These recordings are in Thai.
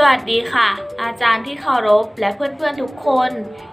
สวัสดีค่ะ อาจารย์ที่เคารพและเพื่อนๆทุกคน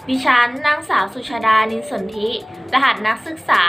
ดิฉันนางสาวสุชาดานินสนธิ รหัสนักศึกษา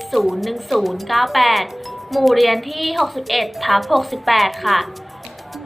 614701098 หมู่เรียนที่ 61ทับ68 ค่ะ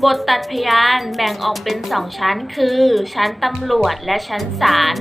บทตัดพยานแบ่งออกเป็น 2 ชั้นคือ ชั้นตำรวจและชั้นศาล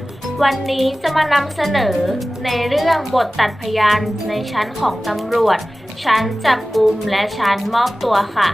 วันนี้จะมานำเสนอในเรื่องบทตัดพยานในชั้นของตำรวจ ชั้นจับกลุมและชั้นมอบตัวค่ะ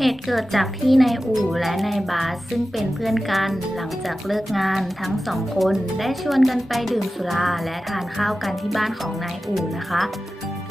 เหตุเกิดจากที่นายอู่และนายบาสซึ่งเป็นเพื่อนกัน หลังจากเลิกงานทั้งสองคนได้ชวนกันไปดื่มสุราและทานข้าวกันที่บ้านของนายอู่นะคะ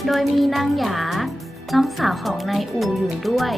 โดยมีนางหยา น้องสาวของนายอู่อยู่ด้วย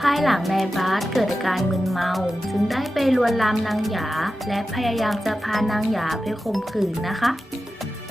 ภายหลังนายบาสเกิดอาการมึนเมา จึงได้ไปลวนลามนางหยา และพยายามจะพานางหยาไปข่มขืนนะคะ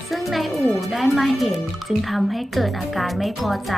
ซึ่งนายอู่ได้มาเห็นจึงทำให้เกิดอาการไม่พอใจ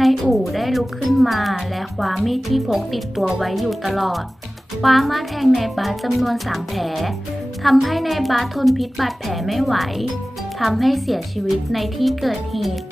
นายอู่ได้ลุกขึ้นมาและคว้ามีดที่พกติดตัวไว้อยู่ตลอด คว้ามาแทงนายบาสจำนวนสามแผลทำให้นายบาสทนพิษบาดแผลไม่ไหวทำให้เสียชีวิตในที่เกิดเหตุ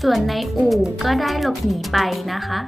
ส่วนนายอู่ก็ได้หลบหนีไปนะคะ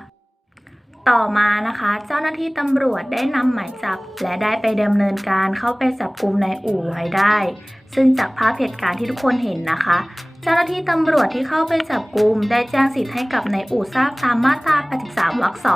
ต่อมานะคะ เจ้าหน้าที่ตำรวจได้นำหมายจับ และได้ไปดำเนินการเข้าไปจับกลุ่มนายอู่ไว้ได้ ซึ่งจากภาพเหตุการณ์ที่ทุกคนเห็นนะคะ เจ้าหน้าที่ตำรวจที่เข้าไปจับกลุ่มได้แจ้งสิทธิ์ให้กับนายอู่ทราบตามมาตรา 83 วรรค 2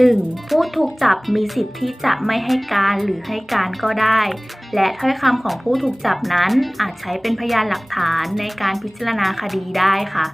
1. ผู้ถูกจับมีสิทธิ์ที่จะไม่ให้การหรือให้การก็ได้ และถ้อยคำของผู้ถูกจับนั้นอาจใช้เป็นพยานหลักฐานในการพิจารณาคดีได้ค่ะ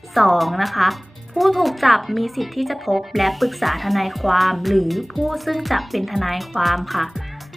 2. นะคะ ผู้ถูกจับมีสิทธิ์ที่จะพบและปรึกษาทนายความ หรือผู้ซึ่งจะเป็นทนายความค่ะ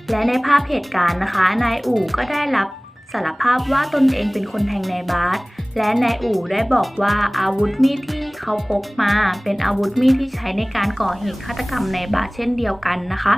และในภาพเหตุการณ์นะคะ นายอู่ก็ได้รับ สารภาพว่าตนเองเป็นคนแทงนายบาสและนายอู่ได้บอกว่าอาวุธมีดที่เขาพกมา เป็นอาวุธมีดที่ใช้ในการก่อเหตุฆาตกรรมนายบาสเช่นเดียวกันนะคะ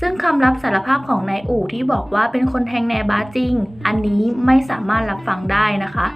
ซึ่งคำรับสารภาพของนายอู่ที่บอกว่าเป็นคนแทงนายบาสจริง อันนี้ไม่สามารถรับฟังได้นะคะ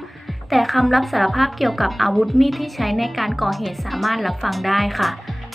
แต่คำรับสารภาพเกี่ยวกับอาวุธมีดที่ใช้ในการก่อเหตุสามารถรับฟังได้ค่ะ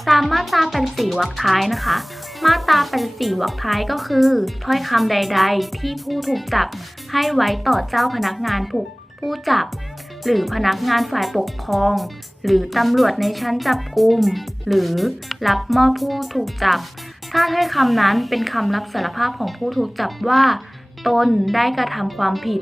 ตามมาตรา84วรรคท้ายนะคะ มาตรา84วรรคท้ายก็คือ ถ้อยคำใด ๆ ที่ผู้ถูกจับให้ไว้ต่อเจ้าพนักงานผูกผู้จับ หรือพนักงานฝ่ายปกครอง หรือตำรวจในชั้นจับกุมหรือรับมอบผู้ถูกจับ ถ้าถ้อยคำนั้นเป็นคำรับสารภาพของผู้ถูกจับว่า ตนได้กระทำความผิด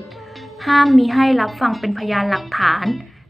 ห้ามมีให้รับฟังเป็นพยานหลักฐาน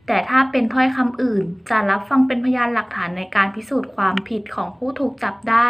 แต่ถ้าเป็นถ้อยคำอื่น จะรับฟังเป็นพยานหลักฐานในการพิสูจน์ความผิดของผู้ถูกจับได้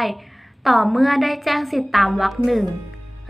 ต่อเมื่อได้แจ้งสิทธิตามวรรคหนึ่ง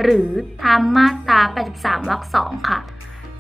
หรือตามมาตรา 83 วรรคสองค่ะ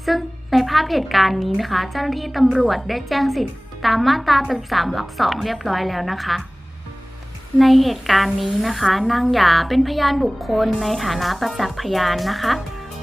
ซึ่งในภาพเหตุการณ์นี้นะคะ เจ้าหน้าที่ตำรวจได้แจ้งสิทธิตามมาตรา 83 วรรคสองเรียบร้อยแล้วนะคะ ในเหตุการณ์นี้นะคะ นางหยาเป็นพยานบุคคลในฐานะประจักษ์พยานนะคะ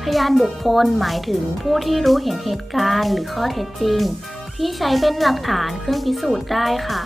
พยานบุคคลหมายถึงผู้ที่รู้เห็นเหตุการณ์หรือข้อเท็จจริง ที่ใช้เป็นหลักฐานเครื่องพิสูจน์ได้ค่ะ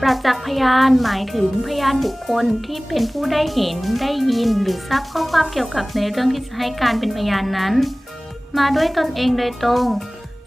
ประจักษ์พยานหมายถึงพยานบุคคลที่เป็นผู้ได้เห็นได้ยินหรือทราบข้อความเกี่ยวกับในเรื่องที่จะให้การเป็นพยานนั้น มาด้วยตนเองโดยตรง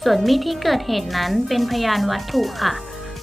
ส่วนมีดที่เกิดเหตุนั้นเป็นพยานวัตถุค่ะ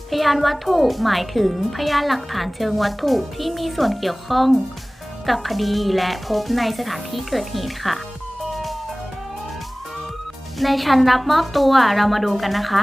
พยานวัตถุหมายถึงพยานหลักฐานเชิงวัตถุที่มีส่วนเกี่ยวข้อง กับคดีและพบในสถานที่เกิดเหตุค่ะในชั้นรับมอบตัวเรามาดูกันนะคะ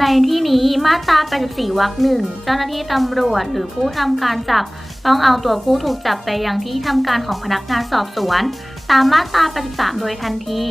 ในที่นี้มาตรา84วรรคหนึ่งเจ้าหน้าที่ตำรวจหรือผู้ทำการจับ ต้องเอาตัวผู้ถูกจับไปยังที่ทำการของพนักงานสอบสวน ตามมาตรา83 โดยทันที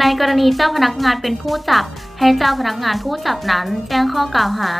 ในกรณีเจ้าพนักงานเป็นผู้จับ ให้เจ้าพนักงานผู้จับนั้น แจ้งข้อกล่าวหา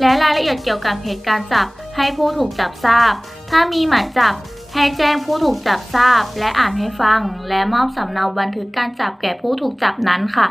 และรายละเอียดเกี่ยวกับเหตุการณ์จับ ให้ผู้ถูกจับทราบ ถ้ามีหมายจับให้แจ้งผู้ถูกจับทราบ และอ่านให้ฟัง และมอบสำเนาบันทึกการจับแก่ผู้ถูกจับนั้นค่ะ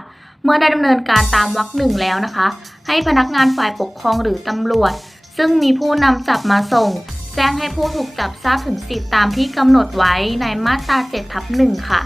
เมื่อได้ดำเนินการตามวรรคหนึ่งแล้วนะคะ ให้พนักงานฝ่ายปกครองหรือตำรวจ ซึ่งมีผู้นำจับมาส่ง แจ้งให้ผู้ถูกจับทราบถึงสิทธิตามที่กำหนดไว้ในมาตรา7ทับ1ค่ะ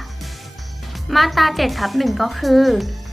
มาตรา7ทับ1ก็คือ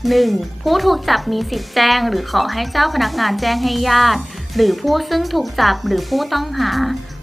1. ผู้ถูกจับมีสิทธิ์แจ้ง หรือขอให้เจ้าพนักงานแจ้งให้ญาติ หรือผู้ซึ่งถูกจับหรือผู้ต้องหา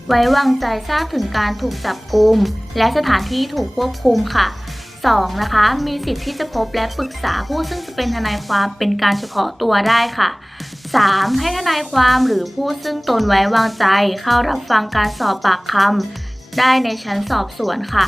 ไว้วางใจทราบถึงการถูกจับกุม และสถานที่ถูกควบคุมค่ะ 2. นะคะ มีสิทธิ์ที่จะพบและปรึกษาผู้ซึ่งจะเป็นทนายความเป็นการเฉพาะตัวได้ค่ะ 3. ให้ทนายความหรือผู้ซึ่งตนไว้วางใจ เข้ารับฟังการสอบปากคำได้ในชั้นสอบสวนค่ะ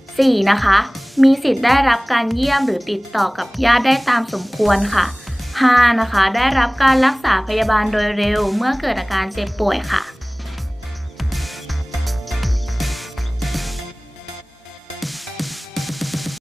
4. นะคะ มีสิทธิ์ได้รับการเยี่ยมหรือติดต่อกับญาติได้ตามสมควรค่ะ 5. นะคะ ได้รับการรักษาพยาบาลโดยเร็วเมื่อเกิดอาการเจ็บป่วยค่ะ